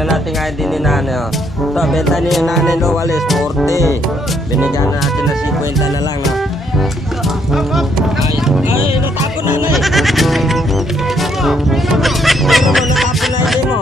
Tingnan natin nga din ni nanay. Oh. Ito, benta ni nanay Lowalis, 40. Binigyan na natin ng 50 na lang. No? Ay, ay, natapon nanay. Ano mo, natapon na hindi mo.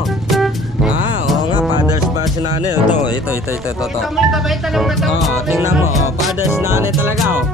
Ah, oo nga, father's ba si nanay. Ito, ito, ito, ito, ito. ito. Na tanong. Oh, tingnan mo. Oh, father's nanay talaga. Oh.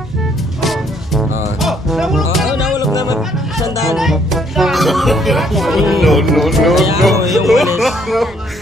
Oh. Oh, nahulog Oh, oh, nahulog naman. Sandaan. No, no, no, no. oh, yung walis.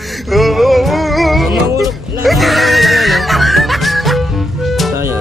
Tayo.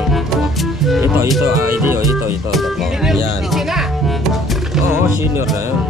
Ito, ito, ah, ito, ito, ito. Oh, yan. Oo, senior na yun.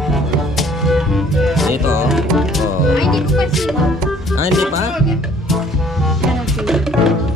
Ito, oh. oh. Ay, hindi ko pa sino. Ah, hindi pa?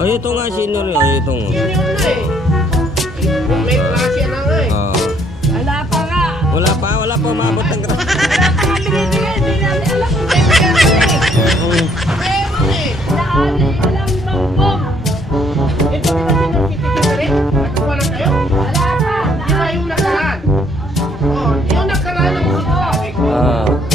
Oh, ito nga, senior yun. Oh, ito. Yun yun na eh.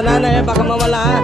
Ito nanay, baka mawala ah.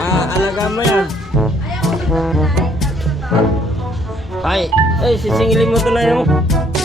Ah, alaga mo yan. Ay, ay, sisingilin mo to na yun.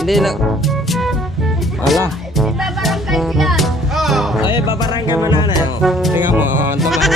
Hindi na. Ala. Ibabarangay sila. Ay, babarangay mo nanay. Oh. Tingnan mo, oh, tumawa.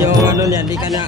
Yung ano yan, di ka na,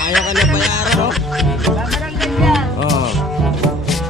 ayaw ka na bayaran, oh. Babarangay sila. Oh.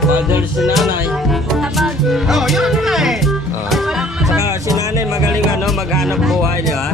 Father si nanay. Sabag. oh, yun maghanap buhay niya, ha?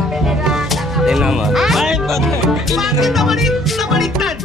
Tingnan mo. Ay, ba't? Bakit nabalik, nabaliktad?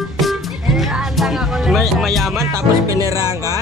May, mayaman tapos pinirang ka?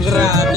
Grabe.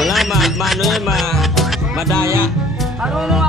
Wala, ma, ma, ano yun, ma, madaya. Marunong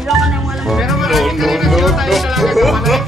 Ayoko nang walang Pero marami ka rin na tayo talaga sa manay.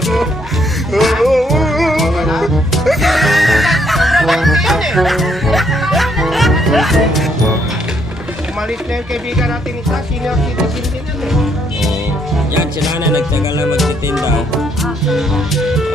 Umalis na yung kaibigan natin isa, senior citizen din yan eh. Oh. Yan, si nanay nagtagal na magtitinda.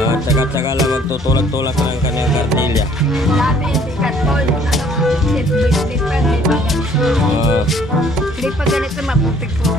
Ah, tsaga-tsaga lang magtutulak-tulak ng kanyang kartilya. Sabi, hindi ka tol. Hindi pa, hindi pa ganito. Ah, Hindi pa ganito maputik po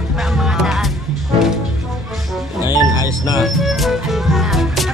ayos na. Na.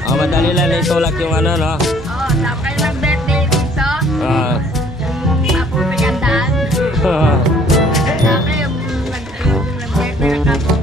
Ah, madali lang na itulak yung ano, no? Oo, tapos kayo mag-birthday dito. Ah. Maputik ang daan. Sabi, yung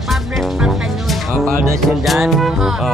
public pagkanyon. Ah, yun dyan? Oo.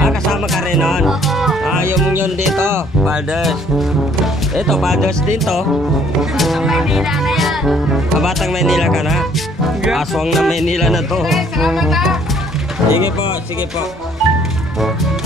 Ah, kasama ka rin nun? Oo. Ah, yung yun dito, Paldes. Ito, Paldes din to. Sa Maynila na yan. Kabatang Maynila ka na? Aswang na Maynila na to. Eh, salamat ah! Sige po, sige po.